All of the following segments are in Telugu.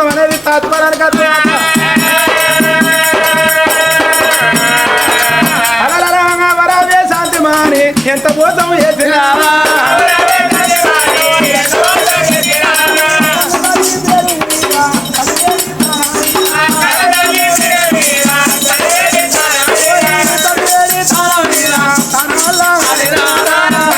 జీవితం అనేది తాత్పర్యానికి అర్థం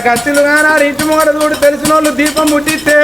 ఇంటి ముంగడ కత్తిలు గానాడు ఇంటి ముంగడ చూడు తెలిసిన వాళ్ళు దీపం ముట్టిస్తే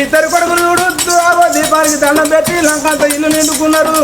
ఇద్దరు కొడుకులు చూడు ఆగో దీపానికి దండం పెట్టి లంకంత ఇల్లు నిండుకున్నారు.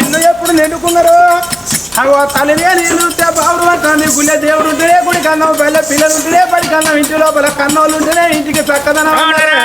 ఇల్లు ఎప్పుడు నిండుకున్నారు? అగో తల్లినే నీళ్ళు ఉంటే బావుడు అంటుంది గుళ్ళే దేవుడు ఉంటేనే గుడి కన్నం పిల్ల పిల్లలు ఉంటేనే పడి కన్నం ఇంటి లోపల కన్నోళ్ళు ఉంటేనే ఇంటికి చక్కదనం లేని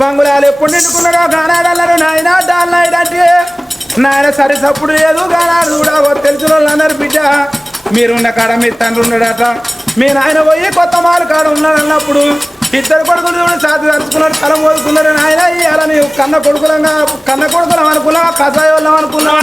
బంగుళాలు ఎప్పుడు నిండుకున్నాడో గానాడన్నారు నాయన డాల్నాయుడంటే నాయన సరే సప్పుడు లేదు గానాడు చూడవో తెలిసిన వాళ్ళందరూ బిడ్డ. మీరున్న కాడ మీ తండ్రి ఉన్నాడట. మీ నాయన పోయి కొత్త మాలు కాడ ఉన్నాడు అన్నప్పుడు ఇద్దరు కొడుకులు చూడు సాధి తలుచుకున్నారు తల మోదుకున్నారు నాయన. ఇవాళ నీవు కన్న కొడుకులంగా కన్న కొడుకులం అనుకున్నావా కసాయి వాళ్ళం అనుకున్నావా?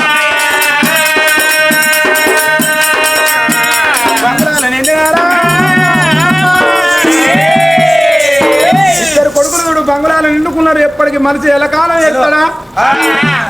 బంగుళాలు నిండుకున్నారు ఎప్పటికి. మనిషి ఎల్లకాలం ఎత్తాడా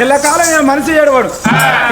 ఎల్లకాలం మనిషి ఏడవాడు.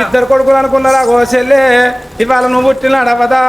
ఇద్దరు కొడుకులు అనుకున్నారా? ఓ చెల్లె ఇవాళ నువ్వు పుట్టినాడు? అవ్వదా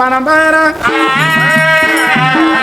పానంబాయనా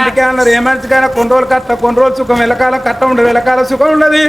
అందుకే అన్నారు ఏ మనిషికైనా కొన్ని రోజులు కట్ట కొన్ని రోజులు సుఖం వెలకాల కట్ట ఉండదు వెలకాల సుఖం ఉండదు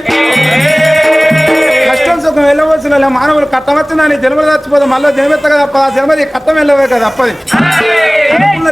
కష్టం సుఖం వెళ్ళవలసిన మానవులు కట్టవచ్చునని జన్మ చచ్చిపోదు మళ్ళీ జన్మెత్తగా తప్ప ఆ జన్మది కట్టం వెళ్ళవే కదా తప్పది.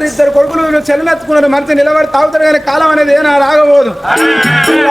ఇద్దరు కొడుకులు చెల్లెత్తుకున్నారు మంచి నిలబడి తాగుతారు కానీ కాలం అనేది ఏనా రాగబోదు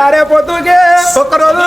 ఆడే పొద్దుకే ఒక్కరోజు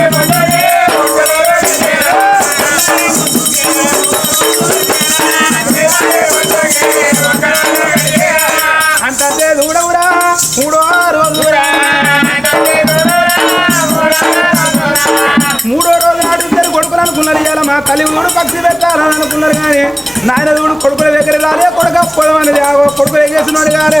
తల్లి ఊడు పక్షి పెట్టాలని అనుకున్నారు కానీ నాయన చూడు కొడుకుల దగ్గర రాలే కొడుక పోదామని ఆగో కొడుకు ఎగేసినాడు కాలే.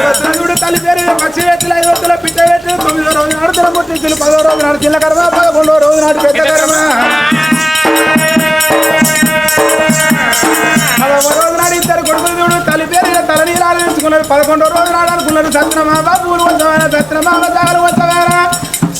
వచ్చిన చూడు తల్లి పేరు పక్షి పెట్టిన ఐదు వందల పిట్ట పెట్టి తొమ్మిదో రోజు నాడు తిన పదో రోజు నాడు చిన్న కర్మ పదకొండో రోజు నాడు పెద్ద కర్మ. పదవ రోజు నాడు ఇద్దరు కొడుకులు చూడు తల్లి పేరు మీద తల నీళ్ళు ఆలోచించుకున్నారు. పదకొండో రోజు నాడు అనుకున్నారు సత్యమామ బాబు వంచవారా సత్యమామ జాగలు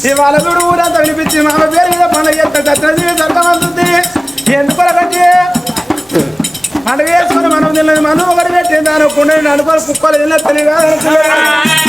ఇవాళ చూడు ఊరంతా వినిపించి మామ పేరు మీద పండుగ చేస్తే సత్యజీవి సర్గమంటుంది ఎందుకు అంటే పండుగ చేసుకుని మనం తిన్నది మనం ఒకటి పెట్టింది. అనుకుంటే అనుకోని కుక్కలు తిన్నది తెలియదు.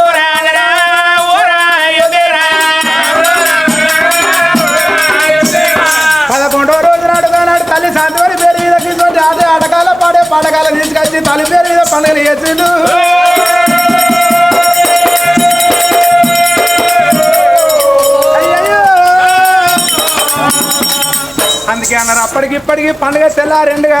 అందుకే అన్నారు. అప్పటికి ఇప్పటికి పండుగ తెల్లారెండుగా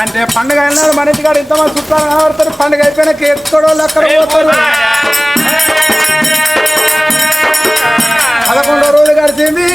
అంటే పండుగ అన్నారు మన ఇంటికాడ ఇంతమంది చుట్టాలు కనబడతారు. పండుగ అయిపోయినాక ఎత్తుకోవడం అక్కడ పోతారు. పదకొండో రోజు గడిచింది.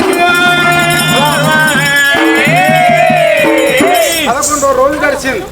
పదకొండో రోజు గడిచింది.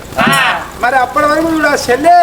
మరి అప్పటి వరకు చెల్లె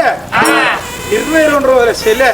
ఇరవై రెండు రోజుల చెల్లె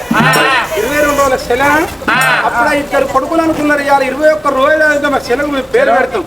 ఇరవై రెండు రోజుల చెల్లె అప్పుడు ఇద్దరు కొడుకులు అనుకున్నారు ఇవాళ ఇరవై ఒక్క రోజులు మా చెల్లెకు మేము పేరు పెడతాం.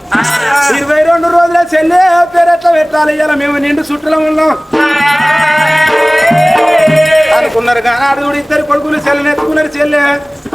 ఇరవై రెండు రోజుల చెల్లె పేరు ఎట్లా పెట్టాలి? ఇవాళ మేము నిండు చుట్టలో ఉన్నాం. అనుకున్నారు కానీ ఆడు కూడా ఇద్దరు కొడుకులు చెల్లెని ఎత్తుకున్నారు చెల్లె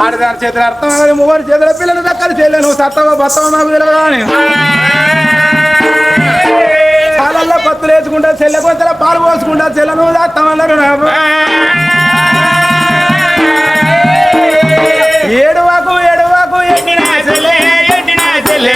ఆడి దాని చేతులు అర్థం కాదు మూడు చేతుల పిల్లలు దక్కలు చెల్లె నువ్వు సత్తవా బత్తవా మాకు తెలియదు పాలల్లో కొత్తలు వేసుకుంటా చెల్లె కొత్తల పాలు పోసుకుంటా నువ్వు దాస్తామన్నారు నాకు. ఏడువాకు ఏడువాకు ఎండిన చెల్లె, ఎండిన చెల్లె,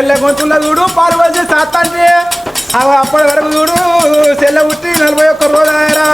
చెల్లె గొంతుల చూడు పాలు వచ్చి సాత్తండి అవి అప్పటి వరకు చూడు చెల్లె ఉట్టి నలభై ఒక్క రోజు ఆయరా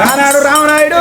గానాడు రామనాయుడు.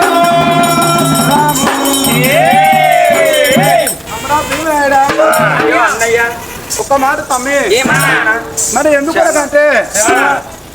ఒక మాట తమ్మి. మరి ఎందుకు అంటే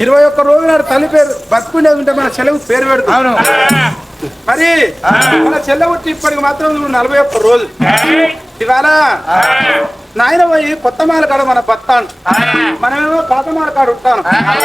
ఇరవై ఒక్క రోజు నాడు తల్లి పేరు బతుకుండేది ఉంటే మన చెలవు పేరు పెడుతుంది అవును. మరి మన చెల్లెవుట్టి ఇప్పటికి మాత్రం నలభై ఒక్క రోజు ఇవాళ నాయన పోయి కొత్త మాల కాడ మన బతాను మనమేమో పాత మాల కాడ ఉంటాను.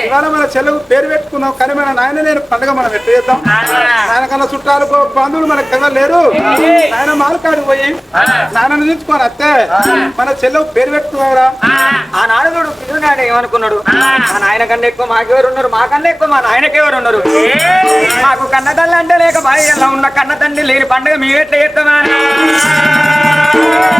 ఇవాళ మన చెల్లెవు పేరు పెట్టుకున్నాం కానీ మన నాయన నేను పండుగ మనం ఎట్టు చేద్దాం? నాయన కన్నా చుట్టాలు బంధువులు మనకు కదా లేరు. నాయన మాలకాడు పోయి నాయనను తీసుకొని అత్తే మన చెల్లెవు పేరు పెట్టుకున్నావురా? ఆ. నాడుడు పిల్లనాడు ఏమనుకున్నాడు? మా నాయన కన్నా ఎక్కువ మాకెవరు ఉన్నారు మా కన్నా ఎక్కువ మా నాయనకెవరు ఉన్నారు మాకు కన్న తల్లి అంటే లేక బాగా ఉన్న కన్న తండ్రి లేని పండుగ మీరెట్లా చేస్తామా?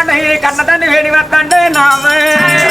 కన్నదండి ఈ కన్న వేడి వస్తంటే నామే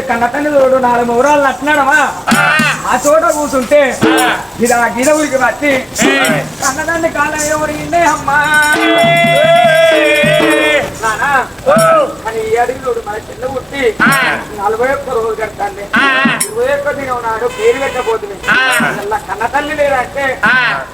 మాలకాడికి వచ్చిండు కన్న తండ్రి తోడు నాలుగు ఊరాలు నచ్చినాడమా ఆ. చోట కూర్చుంటే ఇది ఆ గిద ఊరికి వచ్చి కన్నదాన్ని కాలం అమ్మా. నానా కానీ ఈ అడిగినోడు మన చిన్న పుట్టి నలభై ఒక్క రోజు కడతాండి ఇరవై ఒక్క దినం నాడు పేరు పెట్టబోతుంది. అసలు కన్న తల్లి లేదంటే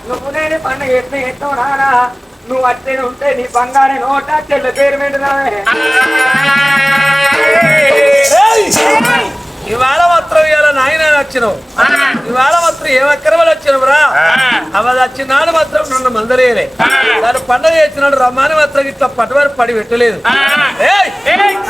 నువ్వు నేను పండుగ ఎట్లా ఎత్తావు నానా. నువ్వు అట్టే ఉంటే నీ బంగారు నోట చెల్ల పేరు పెట్టుదామే ఇవాళ మాత్రం ఇవాళ నాయన వచ్చినావు ఇవాళ మాత్రం ఏం అక్కరమని వచ్చినావు రా. అవ వచ్చినాడు మాత్రం నన్ను మందలేలే దాని పండుగ చేసినాడు రమ్మని మాత్రం ఇట్లా పట్టువారు పడి పెట్టలేదు!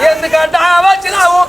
ఎందుకంటే వచ్చినావు?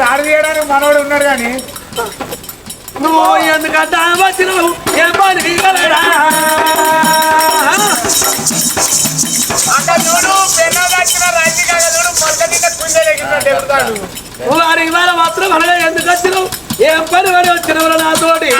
రాడు తీయడానికి మనోడు ఉన్నాడు కానీ నువ్వు ఎందుకంటే ఆ వచ్చినావు? ఏమని గలరా? వారి ఇవాళ మాత్రం అనగా ఎందుకు వచ్చినావు? ఏం పని పడి వచ్చినవరా నాతోటి?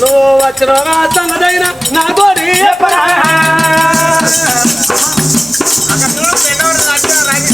నువ్వు వచ్చిన సంగతైన నా తోటి చెప్పరా రేయ్!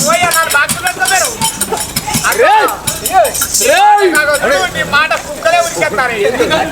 రేయ్! మాట కుక్కలే ఉరికెత్తారు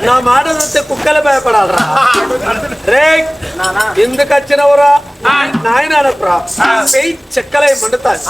నా మాట చూస్తే కుక్కలే భయపడాలరా రే ఎందుకు వచ్చినవురా నాయన అనకురా పెయి చెక్కలై మండుతాది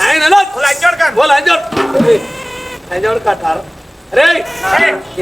నాయన కట్టారు రే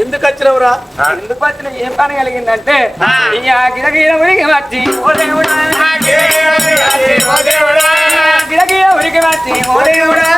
ఎందుకు వచ్చినవురా ఎందుకు వచ్చిన ఏం పని కలిగిందంటే గిరగీర ఉరికి వచ్చి ఓ దేవుడా ఉరికి వచ్చి ఓ దేవుడా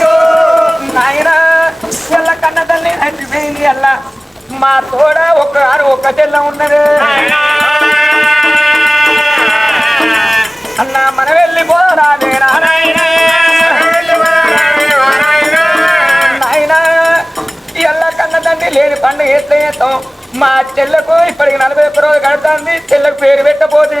లేని పండుగ ఎట్లా చేస్తాం? మా చెల్లకు ఇప్పటికి నలభై ఒక్క రోజులు కడుతుంది చెల్లకు పేరు పెట్టబోతే.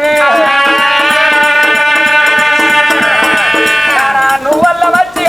నువ్వల్ల వచ్చి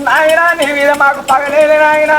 నాయన నీ మీద మాకు పగలేదు నాయన.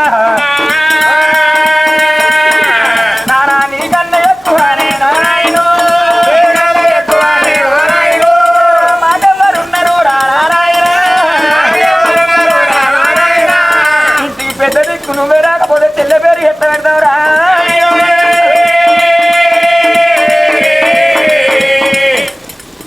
నానా నీకన్నా పెద్ద దిక్కు నువ్వే రాకపోతే పేరు ఎట్లా పెడతావురా?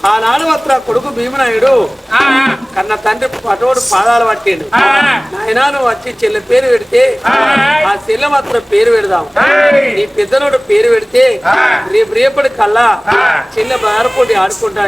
ఆనాడు మాత్ర కొడుకు భీమనాయుడు కన్న తండ్రి పటోడు పాదాలు పట్టిండు. నాయనా నువ్వు వచ్చి చెల్లె పేరు పెడితే ఆ. చెల్లె మాత్రం పేరు పెడదాం. నీ పెద్దనోడు పేరు పెడితే రేపు రేపటి కల్లా చెల్లె బారపోటీ ఆడుకుంటా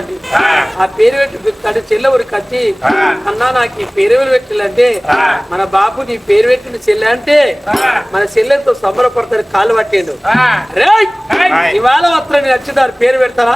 ఆ. పేరు పెట్టి తడి చెల్లె ఊరికి వచ్చి అన్నా నాకు ఈ పేరు పెట్టాలంటే మన బాబు నీ పేరు పెట్టిన చెల్లె అంటే మన చెల్లెతో సంబరపడతారు కాళ్ళు పట్టిండు. రేయ్! ఇవాళ మాత్రం నేను వచ్చి దాని పేరు పెడతానా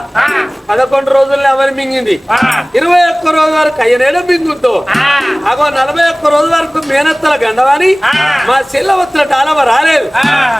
పదకొండు రోజుల్లో ఎవరు మింగింది? ఇరవై ఒక్క రోజు వరకు అయ్యనేడు మింగుద్దు అగో నలభై ఒక్క రోజు వరకు మేనత్తల గండవాని మా చెల్ల వత్ర డాలవ రాలేదు.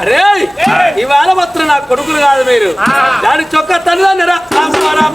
రే ఇవాళ మాత్రం నా కొడుకులు కాదు మీరు. దాని చొక్క రామ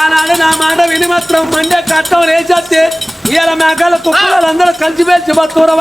ఆనాడు నా మాట విని మాత్రం మండే కట్టం లేచేస్తే ఇవాళ మేకల కుక్కలు అందరూ కలిసి పేర్చి బతుకుర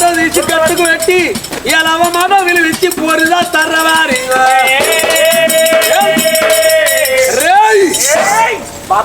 మాట తీసి కట్టుకు పెట్టి ఇవాళ అవ్వ మాట విలువిచ్చి పోరిదా తర్రవారి రేయ్!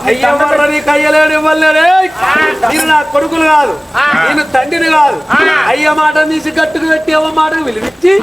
అయ్య ఎవర్రా నీకు అయ్యలేడు ఇవ్వలేరే నేను నా కొడుకులు కాదు. నేను తండ్రిని కాదు. అయ్య మాట తీసి కట్టుకు పెట్టి అవ్వ మాట విలువిచ్చి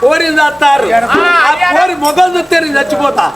కోరిని చేస్తారు ఆ. కోరి మొగలు చూస్తే నేను చచ్చిపోతా.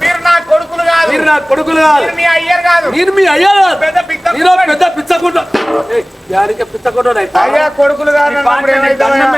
మీరు నా కొడుకులు కాదు. మీరు నా కొడుకులు కాదు. మీరు మీ అయ్యర్ కాదు. నేను మీ అయ్యా కాదు. పెద్ద పిచ్చ నేను పెద్ద పిచ్చకుంట యాడికి పిచ్చకుంట అయ్యా కొడుకులు కాదు ఏమైతావా?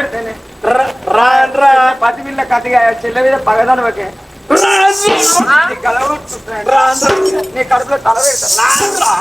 రా పది వీళ్ళ కథగా చెల్లె మీద పగదాను ఒకే రా నీ కలవ నీ కడుపులో తల పెడతా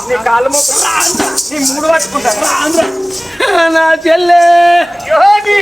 నీ కాళ్ళు మొక్కు నీ మూడు పట్టుకుంటా నా చెల్లె నీ.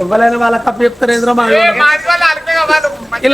ఇవ్వలేని వాళ్ళ కప్ప చెప్తారు ఎదురు వాళ్ళు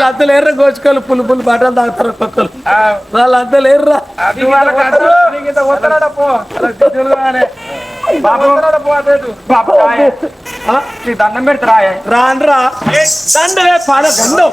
అద్దలు ఎర్ర గోచుకోలు పులు పులు బట్టలు తాగుతారు ఒక్కొక్కరు వాళ్ళు అద్దలు ఎర్రా నీ దండం పెడతారా? రాన్రా. దండవే పాడ గండం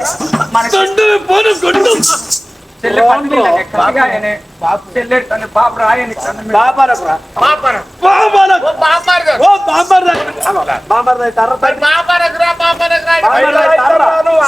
దండవే పోను గండం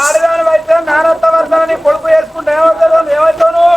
ఆడదాని అయితే నానొత్త వరసన నీ కొడుకు వేసుకుంటే ఏమవుతావు ఏమవుతావు నువ్వు?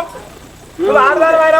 నువ్వు ఆడదాని అయిన వరకు మా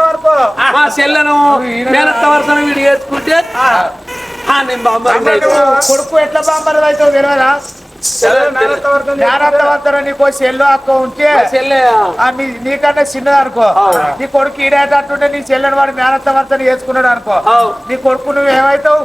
చెల్లెను మేనత్త వరుసన వీడు బాంబర్ కొడుకు ఎట్లా బాంబర్ అవుతావు తెలియదా నీకో సెల్లు అక్క ఉంటే? చెల్లె ఆ. నీ నీకన్నా చిన్నది అనుకో. నీ కొడుకు ఈడేటట్టుంటే నీ చెల్లెని వాడు జ్ఞానంత వర్తన చేసుకున్నాడు అనుకో. నీ కొడుకు నువ్వు ఏమవుతావు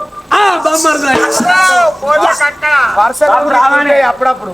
అప్పుడప్పుడు.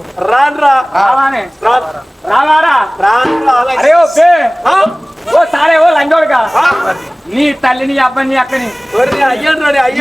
రావానే రావారా? అరే ఓ బే ఆ? ఓ సారే ఓ లంగోడుగా? నీ తల్లిని అబ్బాయిని అక్కని.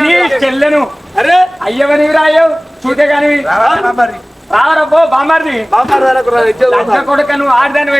నీ చెల్లెను. అరే. అయ్యవని రాయవు చూతే కాని రావాలి మరి రావరబ్బో బామ్మారిది. బామ్మారు రానకు రా, ఇచ్చేది లజ్జ కొడుక నువ్వు ఆడదాని